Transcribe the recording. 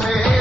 Father.